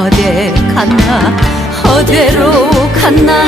어디 갔나? 어디로 갔나?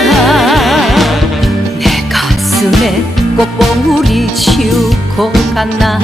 내 가슴에 꽃봉우리 치우고 갔나?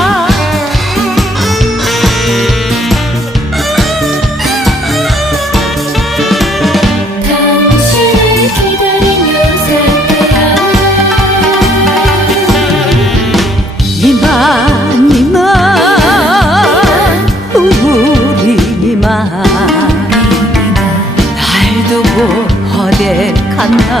어디에 갔나?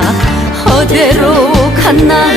어디로 갔나?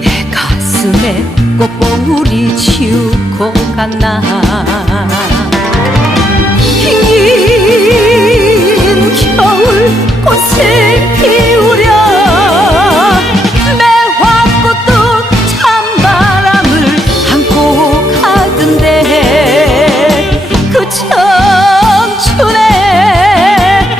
내 가슴에 꽃봉우리 치우고 갔나?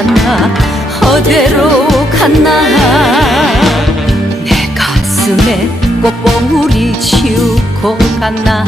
갔나? 어디로 갔나? 내 가슴에 꽃봉우리 치우고 갔나?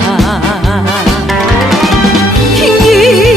흰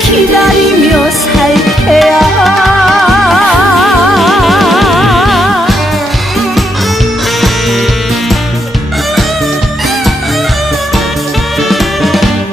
기다리며 살 테야.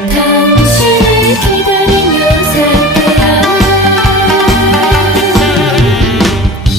당신을 기다리며 살 테야.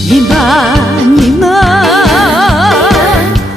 이만 이만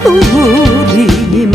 우리 이만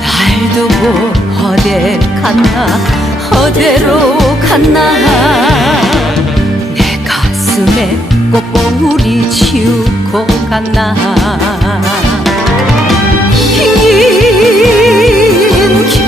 날 두고 어디 갔나? 어디로 갔나? 내 가슴에 꽃봉우리 치우고 갔나? 긴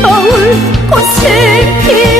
겨울 꽃을 피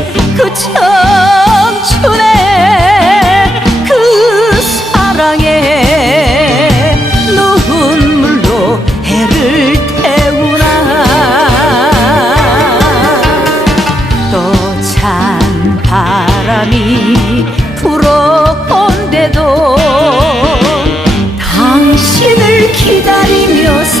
左目を